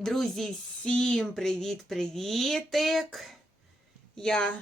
Друзі, всім привіт-привітик! Я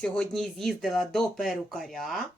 сьогодні з'їздила до перукаря,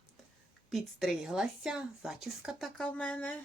підстриглася, зачіска така в мене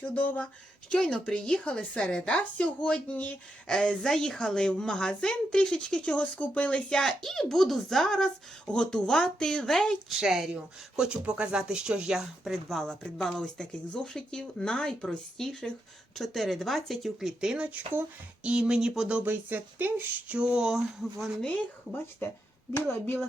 чудова. Щойно приїхали середа сьогодні, е, заїхали в магазин, трішечки чого скупилися, і буду зараз готувати вечерю. Хочу показати, що ж я придбала. Придбала ось таких зошитів, найпростіших 4,20 у клітиночку. І мені подобається тим, що в них, бачите, біла-біла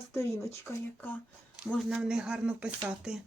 сторіночка, яка можна в них гарно писати.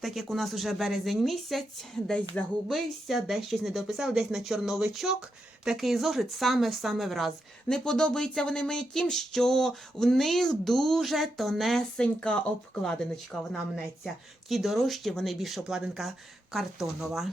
Так як у нас вже березень місяць, десь загубився, десь щось не дописали, десь на чорновичок. Такий зошит саме-саме враз. Не подобаються вони мені тим, що в них дуже тонесенька обкладиночка, вона мнеться. Ті дорожчі, вони більш обкладинка картонова.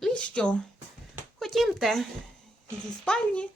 І що? Ходімте зі спальні,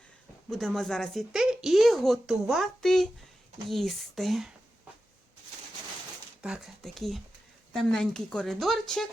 будемо зараз йти і готувати їсти. Так, такий темненький коридорчик.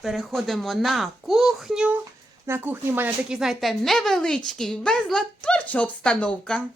Переходимо на кухню. На кухні в мене такий, знаєте, невеличкий, безлад, творча обстановка.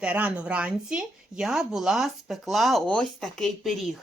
Рано вранці я була спекла ось такий пиріг.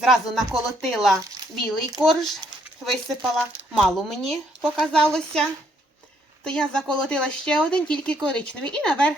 Зразу наколотила білий корж, висипала. Мало мені показалося. То я заколотила ще один, тільки коричневий, і наверх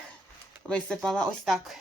висипала ось так.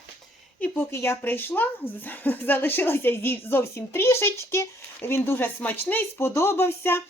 І поки я прийшла, залишилося зовсім трішечки. Він дуже смачний, сподобався.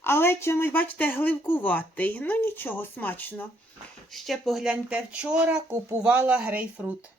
Але чомусь, бачите, гливкуватий. Ну нічого, смачно. Ще погляньте, вчора купувала грейпфрут.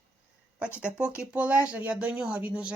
Бачите, поки полежав, я до нього він уже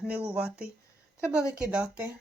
гнилуватий. Треба викидати.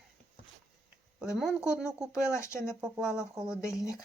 Лимонку одну купила, ще не поклала в холодильник.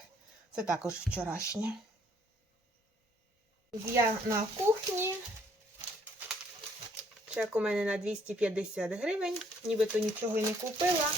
Це також вчорашнє. Я на кухні. Чек у мене на 250 гривень, нібито нічого й не купила.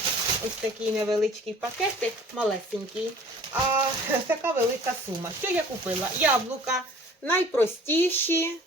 Ось такий невеличкий пакетик, малесенький, а така велика сума. Що я купила? Яблука найпростіші.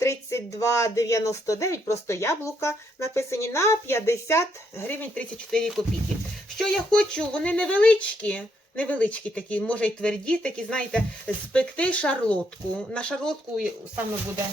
32,99, просто яблука написані на 50 гривень 34 копійки. Що я хочу, вони невеличкі, невеличкі такі, може й тверді, такі, знаєте, спекти шарлотку. На шарлотку саме буде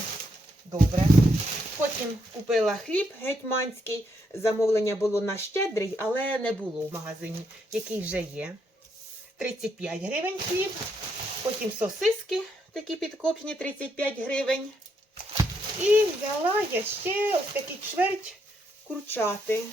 добре. Потім купила хліб гетьманський. Замовлення було на щедрий, але не було в магазині, який вже є. 35 гривень хліб. Потім сосиски такі підкопчені 35 гривень. І взяла я ще ось такі чверть курчати.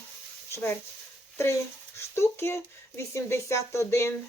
Чверть. Три штуки, 81,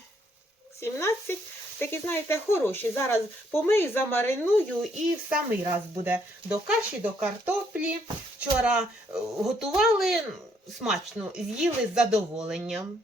17. Такі, знаєте, хороші. Зараз помию, замариную і в самий раз буде до каші, до картоплі. Вчора е, готували смачно, з'їли з задоволенням.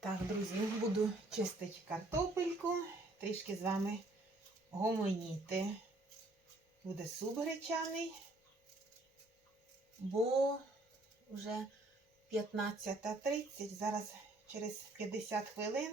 Так, друзі, буду чистити картопельку, трішки з вами гомоніти. Буде суп гречаний, бо вже 15.30, зараз через 50 хвилин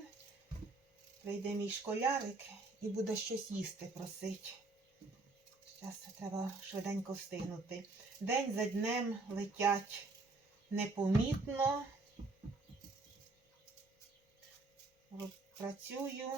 прийде мій школярик і буде щось їсти просить. Зараз треба швиденько встигнути. День за днем летять непомітно. Працюю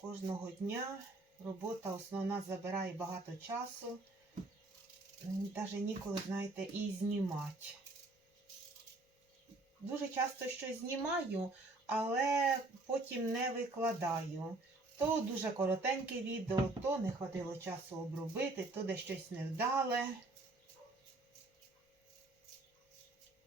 кожного дня. Робота основна забирає багато часу. Навіть ніколи, знаєте, і знімати. Дуже часто щось знімаю, але потім не викладаю. То дуже коротеньке відео, то не хватило часу обробити, то де щось невдале.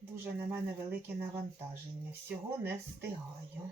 Дуже на мене велике навантаження. Всього не встигаю.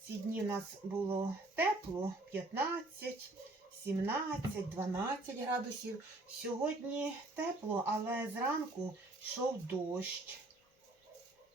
Ці дні в нас було тепло 15, 17, 12 градусів. Сьогодні тепло, але зранку йшов дощ.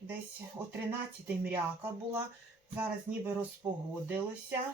Десь о 13 мряка була. Зараз ніби розпогодилося.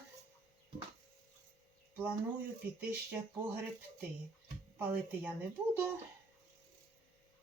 Планую піти ще погребти. Палити я не буду,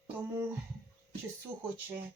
тому чи сухо, чи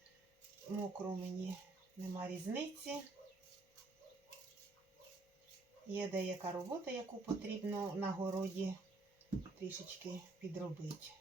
мокро мені нема різниці. Є деяка робота, яку потрібно на городі трішечки підробити.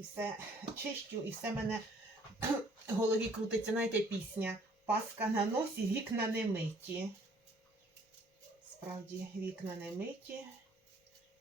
І все чищу, і все мене в голові крутиться, знаєте, пісня. Паска на носі, вікна не миті. Справді, вікна не миті.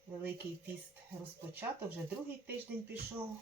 Великий піст розпочато, вже другий тиждень пішов.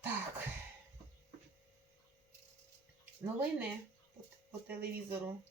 Так. Новини по телевізору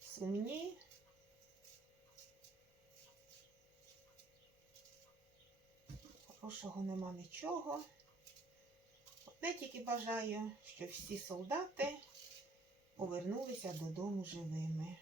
сумні. Хорошого нема нічого. Одне тільки бажаю, щоб всі солдати повернулися додому живими.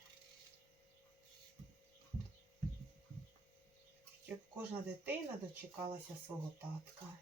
Щоб кожна дитина дочекалася свого татка.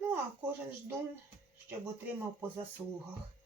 Ну, а кожен ждун, щоб отримав по заслугах.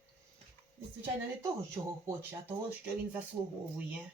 Звичайно, не того, чого хоче, а того, що він заслуговує.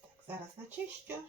Так, зараз начищу,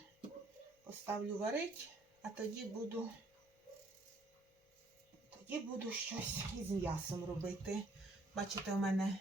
поставлю варить, а тоді буду, тоді буду щось із м'ясом робити. Бачите, у мене,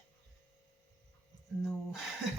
ну,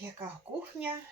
яка кухня.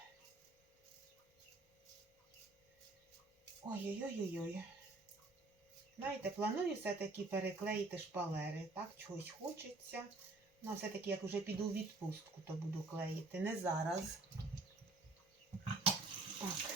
Ой-ой-ой-ой. Знаєте, планую все-таки переклеїти шпалери. Так, чогось хочеться. Ну, все-таки, як вже піду в відпустку, то буду клеїти. Не зараз. Так.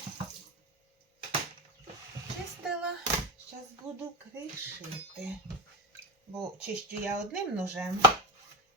Чистила. Зараз буду кришити. Бо чищу я одним ножем.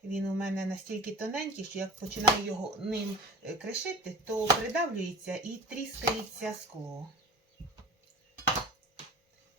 Він у мене настільки тоненький, що як починаю його ним е, кришити, то придавлюється і тріскається скло.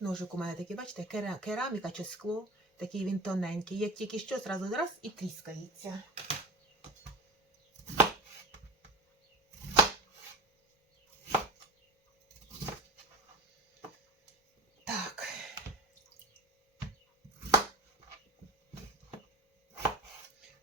Ножик у мене такий, бачите, кераміка чи скло, такий він тоненький. Як тільки що, зразу раз і тріскається.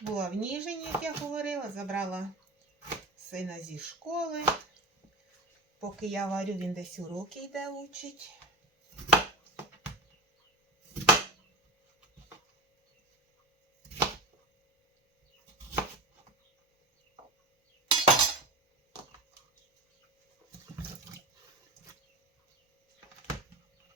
Була в Ніжині, як я говорила, забрала сина зі школи. Поки я варю, він десь уроки йде учить.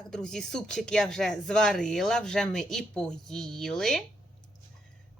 Так, друзі, супчик я вже зварила, вже ми і поїли.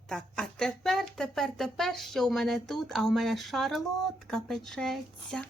Так, а тепер, тепер, тепер, що у мене тут? А у мене шарлотка печеться.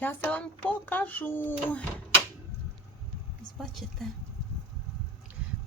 Зараз я вам покажу. Бачите?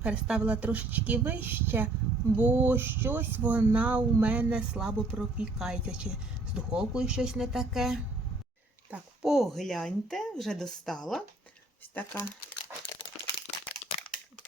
Переставила трошечки вище, бо щось вона у мене слабо пропікається. Чи з духовкою щось не таке. Так, погляньте, вже достала. Ось така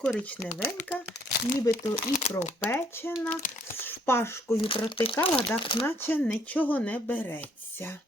коричневенька, нібито і пропечена, з шпажкою протикала, так наче нічого не береться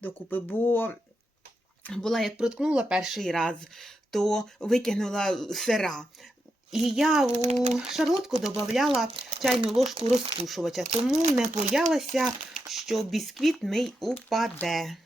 докупи. Бо була, як проткнула перший раз, то витягнула сира. І я у шарлотку додавала чайну ложку розпушувача, тому не боялася, що бісквіт мій упаде.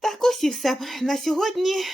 Так ось і все на сьогодні.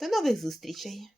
До нових зустрічей!